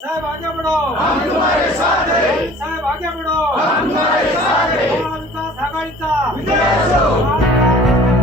साहेब आगे बढ़ो हम तुम्हारे साथ हैं साहेब आगे बढ़ो हम तुम्हारे साथ हैं महाविकास आघाडीचा. विजय असो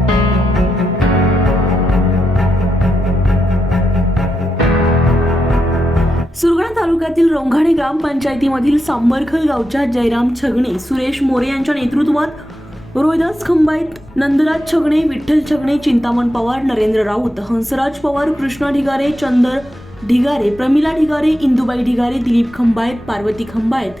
सुरगाणा तालुक्यातील रोंघाणे ग्रामपंचायतीमधील सांबरखल गावच्या जयराम छगणे सुरेश मोरे यांच्या नेतृत्वात रोहिदास खंबाईत नंदराज छगणे विठ्ठल छगणे चिंतामण पवार नरेंद्र राऊत हंसराज पवार कृष्णा ढिगारे चंदर ढिगारे प्रमिला ढिगारे इंदुबाई ढिगारे दिलीप खंबायत पार्वती खंबायत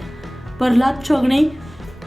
प्रल्हाद छगणे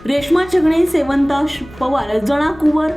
रेश्मा छगणे सेवंता पवार जना कुवर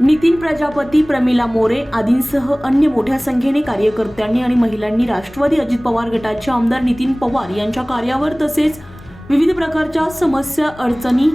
नितीन प्रजापती प्रमिला मोरे आदींसह अन्य मोठ्या संख्येने कार्यकर्त्यांनी आणि महिलांनी राष्ट्रवादी अजित पवार गटाचे आमदार नितीन पवार यांच्या कार्यावर तसेच विविध प्रकारच्या समस्या अडचणी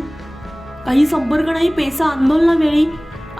काही संपर्क नाही पेसा आंदोलनावेळी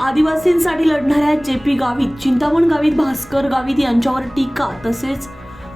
आदिवासींसाठी लढणाऱ्या जे पी गावित चिंतामण गावित भास्कर गावित यांच्यावर टीका तसेच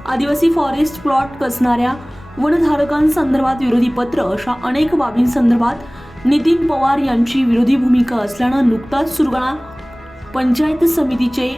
आदिवासी फॉरेस्ट प्लॉट कसणाऱ्या वनधारकांसंदर्भात विरोधी पत्र अशा अनेक बाबींसंदर्भात नितीन पवार यांची विरोधी भूमिका असल्यानं नुकताच सुरगाणा पंचायत समितीचे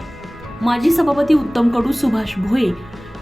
माजी सभापती उत्तम कडू सुभाष भोये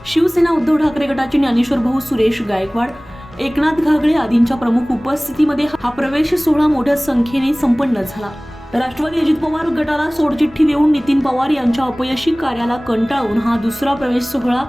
शिवसेना उद्धव ठाकरे गटाचे ज्ञानेश्वर भाऊ सुरेश गायकवाड एकनाथ घागळे आदींच्या प्रमुख उपस्थितीमध्ये हा प्रवेश सोहळा मोठ्या संख्येने संपन्न झाला. राष्ट्रवादी अजित पवार गटाला सोडचिठ्ठी देऊन नितीन पवार यांच्या अपयशी कार्याला कंटाळून हा दुसरा प्रवेश सोहळा.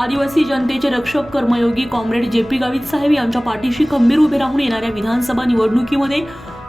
आदिवासी जनतेचे रक्षक कर्मयोगी कॉम्रेड जे पी गावित साहेब यांच्या पाठीशी खंबीर उभे राहून येणाऱ्या विधानसभा निवडणुकीमध्ये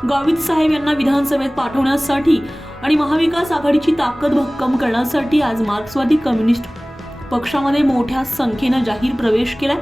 गावित साहेब यांना विधानसभेत पाठवण्यासाठी आणि महाविकास आघाडीची ताकद भक्कम करण्यासाठी आज मार्क्सवादी कम्युनिस्ट पक्षामध्ये मोठ्या संख्येनं जाहीर प्रवेश केला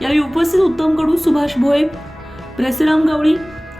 यावेळी उपस्थित उत्तम कडू सुभाष भोये प्रेसराम गवळी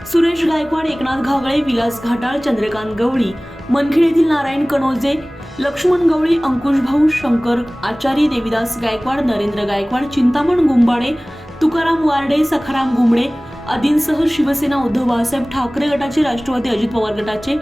सुरेश गायकवाड एकनाथ घागळे विलास घाटाळ चंद्रकांत गवळी मनखेड येथील नारायण कणोजे लक्ष्मण गवळी अंकुश भाऊ शंकर आचार्य देविदास गायकवाड नरेंद्र गायकवाड चिंतामण गुंबाडे तुकाराम वार्डे सखाराम गुंबडे आदींसह शिवसेना उद्धव बाळासाहेब ठाकरे गटाचे राष्ट्रवादी अजित पवार गटाचे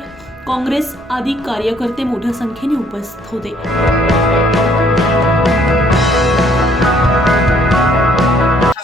काँग्रेस आदी कार्यकर्ते मोठ्या संख्येने उपस्थित होते.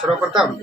सर्वप्रथम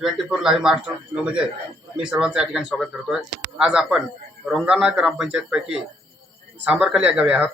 ट्वेंटी फोर लाईव्ह महाराष्ट्र न्यूमध्ये मी सर्वांचं या ठिकाणी स्वागत करतोय. आज आपण रोंगाणा ग्रामपंचायतपैकी सांबरखाली या गावी आहात.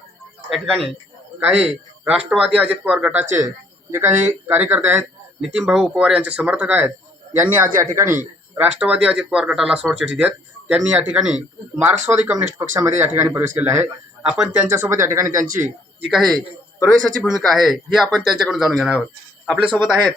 या ठिकाणी काही राष्ट्रवादी अजित पवार गटाचे जे काही कार्यकर्ते आहेत नितीन भाऊ उपवार यांचे समर्थक आहेत यांनी आज या ठिकाणी राष्ट्रवादी अजित पवार गटाला सोडचिठी देत त्यांनी या ठिकाणी मार्क्सवादी कम्युनिस्ट पक्षामध्ये या ठिकाणी प्रवेश केला आहे. आपण त्यांच्यासोबत या ठिकाणी त्यांची जी काही प्रवेशाची भूमिका आहे ही आपण त्यांच्याकडून जाणून घेणार आहोत. आपल्यासोबत आहेत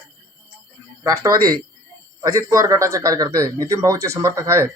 राष्ट्रवादी अजित पवार गटाचे कार्यकर्ते नितीन भाऊचे समर्थक आहेत.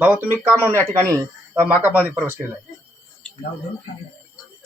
भाऊ तुम्ही का म्हणून या ठिकाणी माकामध्ये प्रवेश केला आहे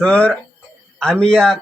तर आम्ही या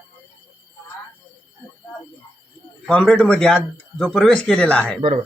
कॉम्रेडमध्ये आज जो प्रवेश केलेला आहे बरोबर.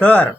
तर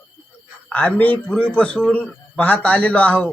आम्ही पूर्वीपासून पाहत आलेलो आहो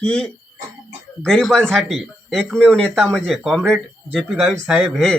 की गरिबांसाठी एकमेव नेता म्हणजे कॉम्रेड जे पी गावित साहेब हे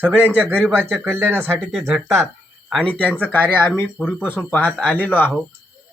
सगळ्यांच्या गरिबाच्या कल्याणासाठी ते झटतात. आणि त्यांचं कार्य आम्ही पूर्वीपासून पाहत आलेलो आहो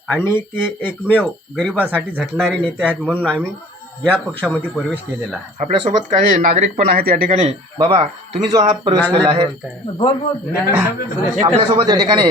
आणि ते एकमेव गरिबासाठी झटणारे नेते आहेत म्हणून आम्ही या पक्षामध्ये प्रवेश केलेला आहे. आपल्यासोबत काही नागरिक पण आहेत या ठिकाणी. बाबा तुम्ही जो हा प्रवेश केला आहे. आपल्यासोबत या ठिकाणी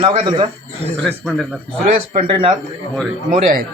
नाव काय तुमचं? सुरेश पंढरनाथ. सुरेश पंढरीनाथ मोरे. आहेत.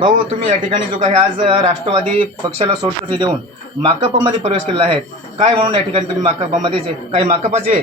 भाऊ तुम्ही या ठिकाणी जो काही आज राष्ट्रवादी पक्षाला सोडचिठी देऊन माकपामध्ये प्रवेश केलेला आहे. काय म्हणून या ठिकाणी तुम्ही माकपामध्ये जे काही माकपाचे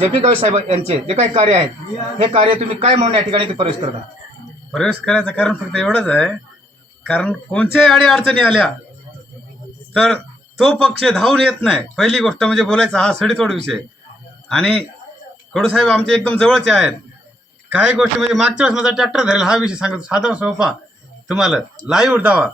जे पी गावी साहेब यांचे जे काही कार्य आहेत हे कार्य तुम्ही काय म्हणून या ठिकाणी ते प्रवेश करता? प्रवेश करायचं कारण फक्त एवढंच आहे कारण कोणत्याही अडी अडचणी आल्या तर तो पक्ष धावून येत नाही. पहिली गोष्ट म्हणजे बोलायचा हा सडीतोड विषय. आणि कडूसाहेब आमचे एकदम जवळचे आहेत. काही गोष्टी म्हणजे मागच्या वेळेस माझा ट्रॅक्टर धरेल हा विषय सांगतो साधा सोफा तुम्हाला लाईव्ह दावा.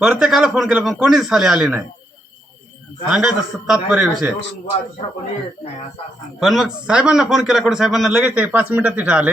प्रत्येकाला फोन केला पण कोणीच साले आले नाही. सांगायचा तात्पर्य विषय. पण मग साहेबांना फोन केला कोणी साहेबांना लगेच ते पाच मिनिटात तिथे आले.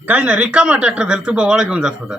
काही नाही रिकामा ट्रॅक्टर झाला तू वाळ घेऊन जात होता.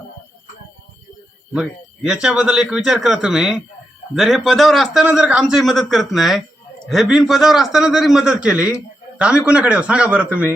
मग याच्याबद्दल एक विचार करा तुम्ही. जर हे पदावर असताना जर आमची मदत करत नाही हे बिन पदावर असताना जरी मदत केली तर आम्ही कुणाकडे येऊ सांगा बरं तुम्ही.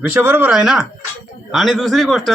विषय बरोबर आहे ना? आणि दुसरी गोष्ट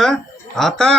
आता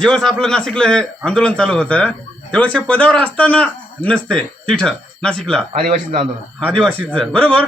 जेव्हा आपलं नाशिकला हे आंदोलन चालू होतं हे पदावर असताना नसते तिथं नाशिकला. आदिवासी आंदोलन आदिवासीचं बरोबर?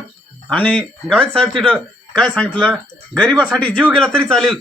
आणि गावित साहेब तिथं काय सांगितलं? गरिबासाठी जीव गेला तरी चालेल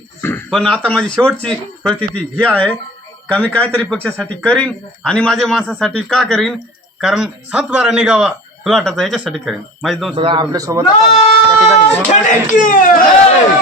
पण आता माझी शेवटची परिस्थिती ही आहे का मी काहीतरी पक्षासाठी करीन आणि माझ्या माणसासाठी का करीन? कारण सात बारा निघावा प्लॉटाचा याच्यासाठी करेन. माझे दोन आपल्यासोबत आता ठिकाणी.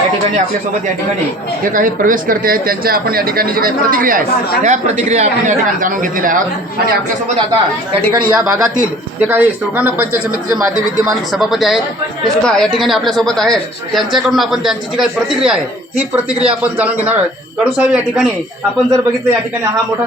या ठिकाणी आपल्यासोबत या ठिकाणी जे काही प्रवेश करते आहेत त्यांच्या आपण या ठिकाणी जे काही प्रतिक्रिया आहेत त्या प्रतिक्रिया आपण या ठिकाणी जाणून घेतलेल्या आहोत. आणि आपल्यासोबत आता या ठिकाणी या भागातील जे काही सुरगाणा पंचायत समितीचे माजी विद्यमान सभापती आहेत ते सुद्धा या ठिकाणी आपल्यासोबत आहेत. त्यांच्याकडून आपण त्यांची जी काही प्रतिक्रिया आहे ही प्रतिक्रिया आपण जाणून घेणार आहोत. कडूसाहेब या ठिकाणी आपण जर बघितलं या ठिकाणी हा मोठा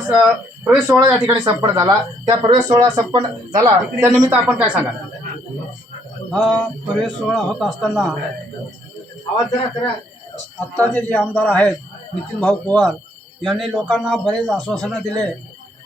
प्रवेश सोहळा या ठिकाणी संपन्न झाला. त्या प्रवेश सोहळा संपन्न झाला. त्यानिमित्त आपण काय सांगाल? हा प्रवेश सोहळा होत असताना आवाज जरा करा. आत्ताचे जे आमदार आहेत नितीन भाऊ पवार यांनी लोकांना बरेच आश्वासनं दिले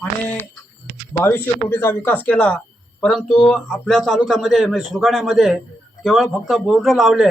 आणि बावीसशे कोटीचा विकास केला. परंतु आपल्या तालुक्यामध्ये म्हणजे सुरगाण्यामध्ये केवळ फक्त बोर्ड लावले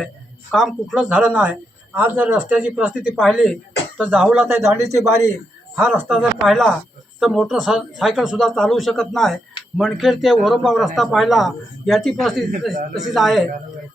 काम कुठलंच झालं नाही. आज जर रस्त्याची परिस्थिती पाहिली तर जाहुला ते दांडीची बारी हा रस्ता जर पाहिला तर मोटर सायकलसुद्धा चालवू शकत नाही. मणखेड ते ओरोबाव रस्ता पाहिला याची परिस्थिती तशीच आहे.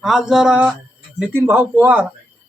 आज जर नितीन भाऊ पवार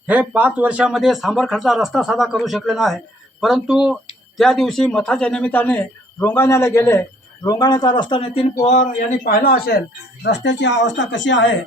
हे पाच वर्षामध्ये सांबरखडचा रस्ता साधा करू शकले नाही परंतु त्या दिवशी मथाच्या निमित्ताने रोंगाण्याला गेले. रोंगाण्याचा रस्ता नितीन पवार यांनी पाहिला असेल. रस्त्याची अवस्था कशी आहे?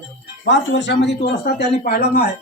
पाच वर्षामध्ये तो रस्ता त्यांनी पाहिला नाही.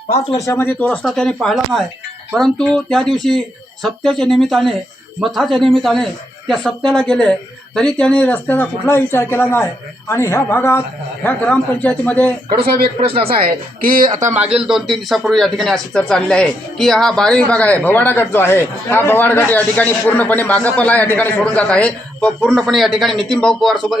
पाच वर्षामध्ये तो रस्ता त्यांनी पाहिला नाही. परंतु त्या दिवशी सप्त्याच्या निमित्ताने मथाच्या निमित्ताने त्या सप्त्याला गेले तरी त्यांनी रस्त्याचा कुठलाही विचार केला नाही. आणि ह्या भागात ह्या ग्रामपंचायतीमध्ये कडूसाहेब एक प्रश्न असा आहे की आता मागील दोन तीन दिवसापूर्वी या ठिकाणी अशी चर्चा आलेली आहे की हा बारी विभाग आहे भवाडा गट जो आहे हा भवाडा गट या ठिकाणी पूर्णपणे मागपला या ठिकाणी सोडून जात आहे. प- पूर्णपणे या ठिकाणी नितीन भाऊ पवार सोबत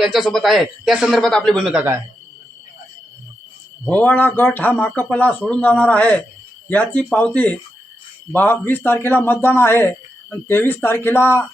यांच्यासोबत आहे. त्या संदर्भात आपली भूमिका काय आहे? भोवाडा गट हा माकपला सोडून जाणार आहे. याची पावती बा वीस तारखेला मतदान आहे. आणि तेवीस तारखेला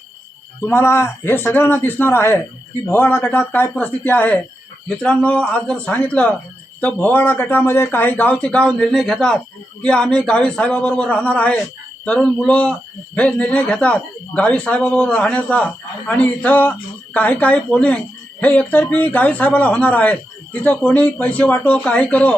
तुम्हाला हे सगळ्यांना दिसणार आहे की भोवाडा गटात काय परिस्थिती आहे. मित्रांनो आज जर सांगितलं तर भोवाडा गटामध्ये काही गावचे गाव निर्णय घेतात की आम्ही गावी साहेबाबरोबर राहणार आहे. तरुण मुलं हे निर्णय घेतात गावी साहेबाबरोबर राहण्याचा. आणि इथं काही काही पोलिंग हे एकतर्फी गावी साहेबाला होणार आहेत. तिथं कोणी पैसे वाटो काही करो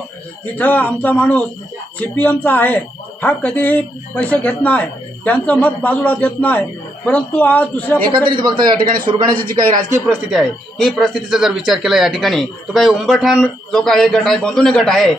इथं आमचा माणूस सी पी एमचा आहे हा कधीही पैसे घेत नाही त्यांचं मत बाजूला देत नाही परंतु आज दुसऱ्या एकंदरीत बघता या ठिकाणी सुरगाण्याची जी काही राजकीय परिस्थिती आहे ही परिस्थितीचा जर विचार केला या ठिकाणी तो काही उंबरठाण जो काही गट आहे गोंदुने गट आहे.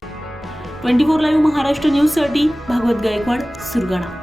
ट्वेंटी फोर लाईव्ह महाराष्ट्र न्यूजसाठी भागवत गायकवाड सुरगाणा.